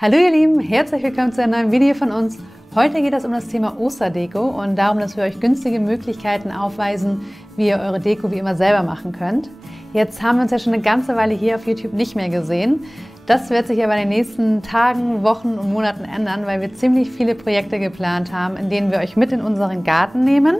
Hallo ihr Lieben, herzlich willkommen zu einem neuen Video von uns. Heute geht es um das Thema Osterdeko und darum, dass wir euch günstige Möglichkeiten aufweisen, wie ihr eure Deko wie immer selber machen könnt. Jetzt haben wir uns ja schon eine ganze Weile hier auf YouTube nicht mehr gesehen. Das wird sich aber in den nächsten Tagen, Wochen und Monaten ändern, weil wir ziemlich viele Projekte geplant haben, in denen wir euch mit in unseren Garten nehmen,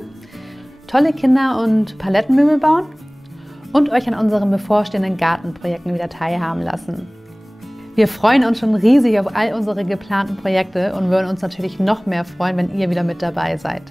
tolle Kinder- und Palettenmöbel bauen und euch an unseren bevorstehenden Gartenprojekten wieder teilhaben lassen. Wir freuen uns schon riesig auf all unsere geplanten Projekte und würden uns natürlich noch mehr freuen, wenn ihr wieder mit dabei seid.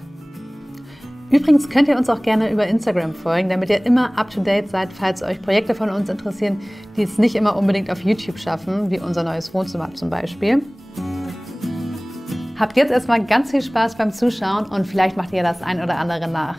Übrigens könnt ihr uns auch gerne über Instagram folgen, damit ihr immer up-to-date seid, falls euch Projekte von uns interessieren, die es nicht immer unbedingt auf YouTube schaffen, wie unser neues Wohnzimmer zum Beispiel. Habt jetzt erstmal ganz viel Spaß beim Zuschauen und vielleicht macht ihr das ein oder andere nach.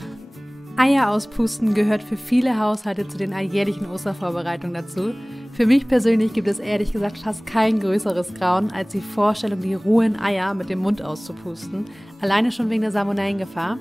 Eier auspusten gehört für viele Haushalte zu den alljährlichen Ostervorbereitungen dazu. Für mich persönlich gibt es ehrlich gesagt fast kein größeres Grauen als die Vorstellung, die rohen Eier mit dem Mund auszupusten. Alleine schon wegen der Salmonellengefahr.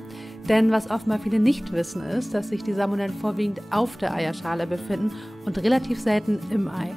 Denn was oftmals viele nicht wissen, ist, dass sich die Salmonellen vorwiegend auf der Eierschale befinden und relativ selten im Ei.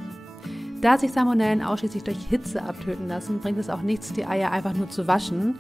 Da sich Salmonellen ausschließlich durch Hitze abtöten lassen, bringt es auch nichts, die Eier einfach nur zu waschen.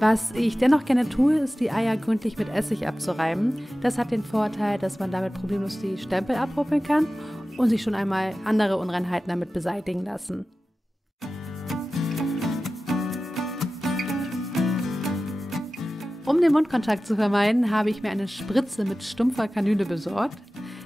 Was ich dennoch gerne tue, ist die Eier gründlich mit Essig abzureiben. Das hat den Vorteil, dass man damit problemlos die Stempel abruppeln kann und sich schon einmal andere Unreinheiten damit beseitigen lassen. Um den Mundkontakt zu vermeiden, habe ich mir eine Spritze mit stumpfer Kanüle besorgt.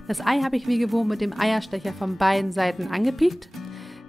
Das Ei habe ich wie gewohnt mit dem Eierstecher von beiden Seiten angepiekt,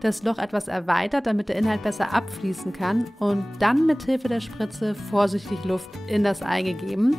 das Loch etwas erweitert, damit der Inhalt besser abfließen kann und dann mit Hilfe der Spritze vorsichtig Luft in das Ei gegeben.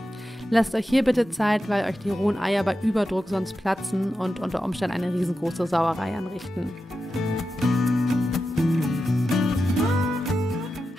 Lasst euch hier bitte Zeit, weil euch die rohen Eier bei Überdruck sonst platzen und unter Umständen eine riesengroße Sauerei anrichten.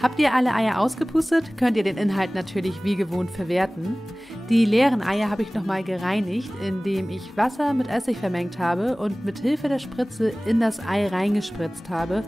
Habt ihr alle Eier ausgepustet, könnt ihr den Inhalt natürlich wie gewohnt verwerten. Die leeren Eier habe ich nochmal gereinigt, indem ich Wasser mit Essig vermengt habe und mit Hilfe der Spritze in das Ei reingespritzt habe,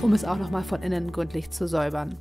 um es auch nochmal von innen gründlich zu säubern.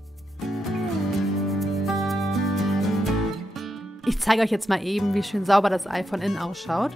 Ich zeige euch jetzt mal eben, wie schön sauber das Ei von innen ausschaut.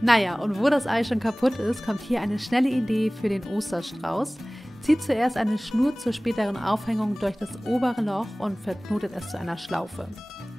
Naja, und wo das Ei schon kaputt ist, kommt hier eine schnelle Idee für den Osterstrauß. Zieht zuerst eine Schnur zur späteren Aufhängung durch das obere Loch und verknotet es zu einer Schlaufe.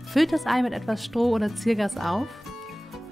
Füllt das Ei mit etwas Stroh oder Ziergas auf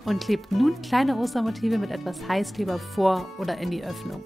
und klebt nun kleine Ostermotive mit etwas Heißkleber vor oder in die Öffnung.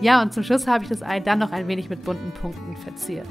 Ja, und zum Schluss habe ich das Ei dann noch ein wenig mit bunten Punkten verziert.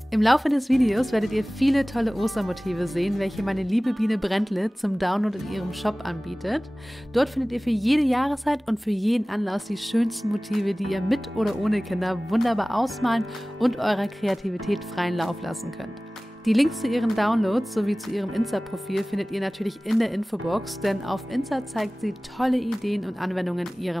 Im Laufe des Videos werdet ihr viele tolle Ostermotive sehen, welche meine liebe Biene Brentle zum Download in ihrem Shop anbietet. Dort findet ihr für jede Jahreszeit und für jeden Anlass die schönsten Motive, die ihr mit oder ohne Kinder wunderbar ausmalen und eurer Kreativität freien Lauf lassen könnt. Die Links zu ihren Downloads sowie zu ihrem Insta-Profil findet ihr natürlich in der Infobox, denn auf Insta zeigt sie tolle Ideen und Anwendungen ihrer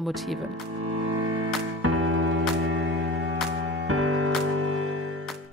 Motive.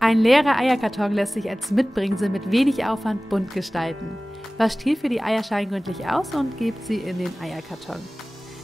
Ein leerer Eierkarton lässt sich als Mitbringsel mit wenig Aufwand bunt gestalten. Wascht hierfür die Eierschalen gründlich aus und gebt sie in den Eierkarton.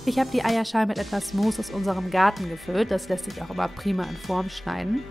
Ich habe die Eierschalen mit etwas Moos aus unserem Garten gefüllt, das lässt sich auch immer prima in Form schneiden.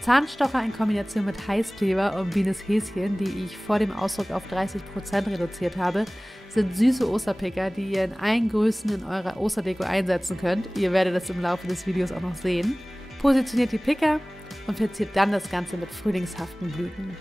Zahnstocher in Kombination mit Heißkleber und Bienes Häschen, die ich vor dem Ausdruck auf 30% reduziert habe, sind süße Osterpicker, die ihr in allen Größen in eurer Osterdeko einsetzen könnt. Ihr werdet es im Laufe des Videos auch noch sehen. Positioniert die Picker und verziert dann das Ganze mit frühlingshaften Blüten.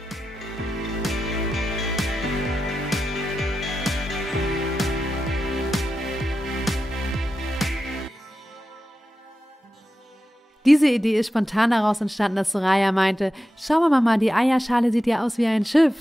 Diese Idee ist spontan daraus entstanden, dass Soraya meinte, schau mal Mama, die Eierschale sieht ja aus wie ein Schiff.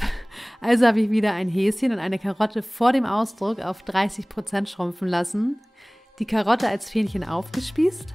Also habe ich wieder ein Häschen und eine Karotte vor dem Ausdruck auf 30% schrumpfen lassen, die Karotte als Fähnchen aufgespießt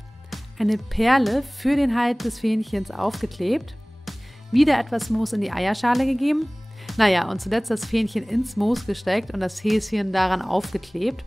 eine Perle für den Halt des Fähnchens aufgeklebt, wieder etwas Moos in die Eierschale gegeben, naja, und zuletzt das Fähnchen ins Moos gesteckt und das Häschen daran aufgeklebt.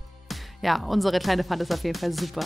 Ja, unsere Kleine fand es auf jeden Fall super.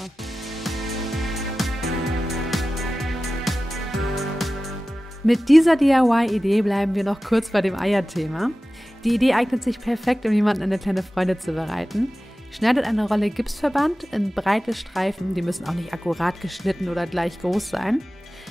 Mit dieser DIY-Idee bleiben wir noch kurz bei dem Eierthema. Die Idee eignet sich perfekt, um jemanden eine kleine Freude zu bereiten. Schneidet eine Rolle Gipsverband in breite Streifen, die müssen auch nicht akkurat geschnitten oder gleich groß sein.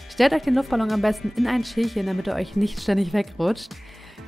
Stellt euch den Luftballon am besten in ein Schälchen, damit er euch nicht ständig wegrutscht.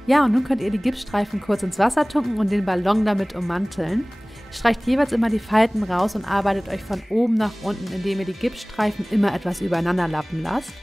Ja, und nun könnt ihr die Gipsstreifen kurz ins Wasser tunken und den Ballon damit ummanteln. Streicht jeweils immer die Falten raus und arbeitet euch von oben nach unten, indem ihr die Gipsstreifen immer etwas übereinander lappen lasst.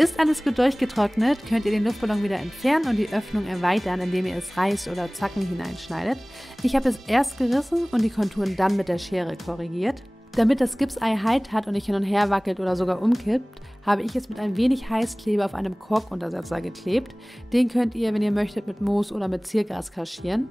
Ist alles gut durchgetrocknet, könnt ihr den Luftballon wieder entfernen und die Öffnung erweitern, indem ihr es reißt oder Zacken hineinschneidet. Ich habe es erst gerissen und die Konturen dann mit der Schere korrigiert. Damit das Gipsei Halt hat und nicht hin und her wackelt oder sogar umkippt, habe ich es mit ein wenig Heißkleber auf einem Korkuntersetzer geklebt. Den könnt ihr, wenn ihr möchtet, mit Moos oder mit Ziergras kaschieren.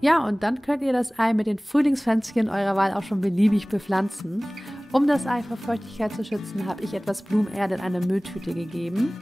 Ja, und dann könnt ihr das Ei mit den Frühlingspflänzchen eurer Wahl auch schon beliebig bepflanzen. Um das Ei vor Feuchtigkeit zu schützen, habe ich etwas Blumenerde in eine Mülltüte gegeben.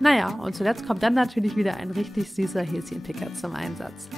Naja, und zuletzt kommt dann natürlich wieder ein richtig süßer Häschenpicker zum Einsatz.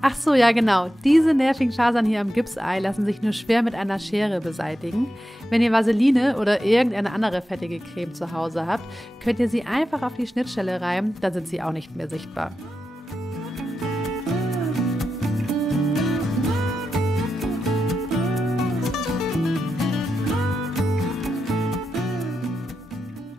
Ach so, ja genau. Diese nervigen Fasern hier am Gipsei lassen sich nur schwer mit einer Schere beseitigen. Wenn ihr Vaseline oder irgendeine andere fettige Creme zu Hause habt, könnt ihr sie einfach auf die Schnittstelle reiben, dann sind sie auch nicht mehr sichtbar.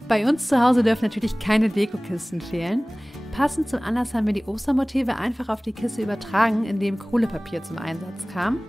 Bei uns zu Hause dürfen natürlich keine Dekokisten fehlen. Passend zum Anlass haben wir die Ostermotive einfach auf die Kiste übertragen, indem Kohlepapier zum Einsatz kam.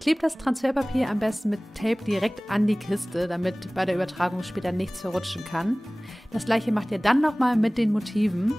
Klebt das Transferpapier am besten mit Tape direkt an die Kiste, damit bei der Übertragung später nichts verrutschen kann. Das gleiche macht ihr dann nochmal mit den Motiven.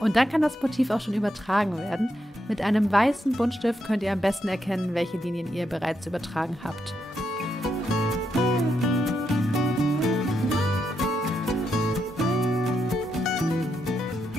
Und dann kann das Motiv auch schon übertragen werden. Mit einem weißen Buntstift könnt ihr am besten erkennen, welche Linien ihr bereits übertragen habt.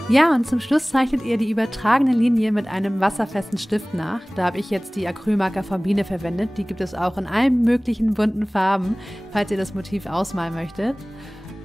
Ja, und zum Schluss zeichnet ihr die übertragene Linie mit einem wasserfesten Stift nach. Da habe ich jetzt die Acrylmarker von Biene verwendet. Die gibt es auch in allen möglichen bunten Farben, falls ihr das Motiv ausmalen möchtet.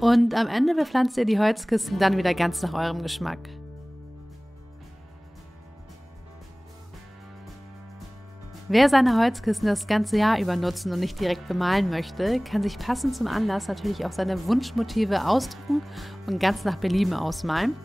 Und am Ende bepflanzt ihr die Holzkisten dann wieder ganz nach eurem Geschmack. Wer seine Holzkissen das ganze Jahr über nutzen und nicht direkt bemalen möchte, kann sich passend zum Anlass natürlich auch seine Wunschmotive ausdrucken und ganz nach Belieben ausmalen.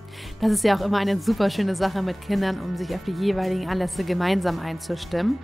Das ist ja auch immer eine super schöne Sache mit Kindern, um sich auf die jeweiligen Anlässe gemeinsam einzustimmen.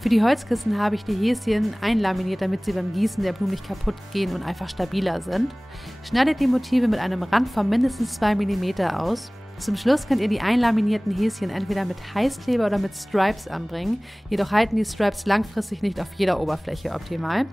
Für die Holzkissen habe ich die Häschen einlaminiert, damit sie beim Gießen der Blumen nicht kaputt gehen und einfach stabiler sind. Schneidet die Motive mit einem Rand von mindestens 2 mm aus zum Schluss könnt ihr die einlaminierten Häschen entweder mit Heißkleber oder mit Stripes anbringen. Jedoch halten die Stripes langfristig nicht auf jeder Oberfläche optimal.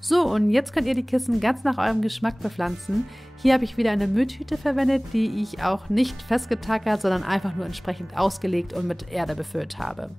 So, und jetzt könnt ihr die Kissen ganz nach eurem Geschmack bepflanzen. Hier habe ich wieder eine Mülltüte verwendet, die ich auch nicht festgetackert, sondern einfach nur entsprechend ausgelegt und mit Erde befüllt habe.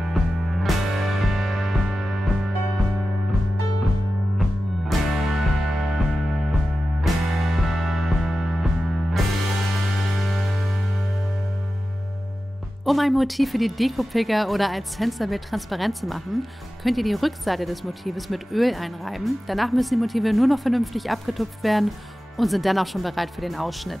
Um ein Motiv für die Deko-Picker oder als Fensterbild transparent zu machen, könnt ihr die Rückseite des Motives mit Öl einreiben. Danach müssen die Motive nur noch vernünftig abgetupft werden und sind dann auch schon bereit für den Ausschnitt.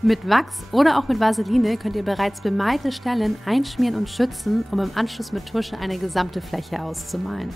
Mit Wachs oder auch mit Vaseline könnt ihr bereits bemalte Stellen einschmieren und schützen, um im Anschluss mit Tusche eine gesamte Fläche auszumalen.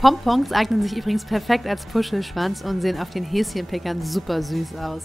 Pompons eignen sich übrigens perfekt als Puschelschwanz und sehen auf den Häschenpickern super süß aus.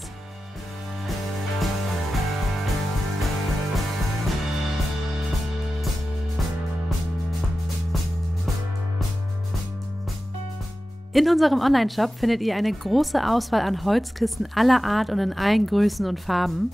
In unserem Online-Shop findet ihr eine große Auswahl an Holzkisten aller Art und in allen Größen und Farben.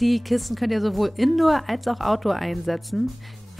Die Kisten könnt ihr sowohl indoor als auch outdoor einsetzen.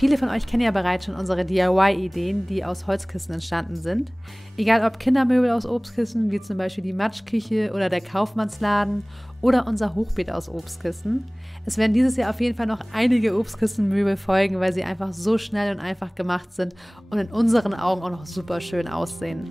Viele von euch kennen ja bereits schon unsere DIY-Ideen, die aus Holzkissen entstanden sind. Egal ob Kindermöbel aus Obstkissen, wie zum Beispiel die Matschküche oder der Kaufmannsladen oder unser Hochbeet aus Obstkissen. Es werden dieses Jahr auf jeden Fall noch einige Obstkissenmöbel folgen, weil sie einfach so schnell und einfach gemacht sind und in unseren Augen auch noch super schön aussehen.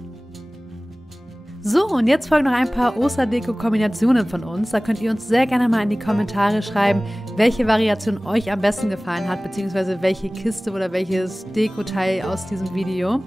So, und jetzt folgen noch ein paar Osterdeko-Kombinationen von uns. Da könnt ihr uns sehr gerne mal in die Kommentare schreiben, welche Variation euch am besten gefallen hat, beziehungsweise welche Kiste oder welches Deko-Teil aus diesem Video.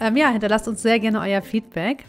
Ähm, ja, hinterlasst uns sehr gerne euer Feedback.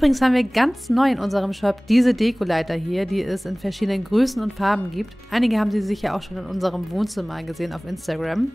Übrigens haben wir ganz neu in unserem Shop diese Dekoleiter hier, die es in verschiedenen Größen und Farben gibt. Einige haben sie sicher auch schon in unserem Wohnzimmer gesehen auf Instagram.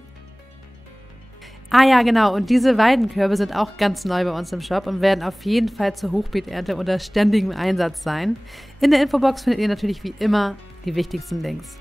Ah ja, genau. Und diese Weidenkörbe sind auch ganz neu bei uns im Shop und werden auf jeden Fall zur Hochbeeternte unter ständigem Einsatz sein. In der Infobox findet ihr natürlich wie immer die wichtigsten Links.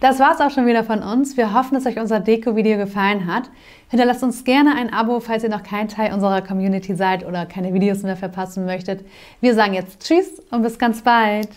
Das war's auch schon wieder von uns. Wir hoffen, dass euch unser Deko-Video gefallen hat. Hinterlasst uns gerne ein Abo, falls ihr noch kein Teil unserer Community seid oder keine Videos mehr verpassen möchtet. Wir sagen jetzt Tschüss und bis ganz bald.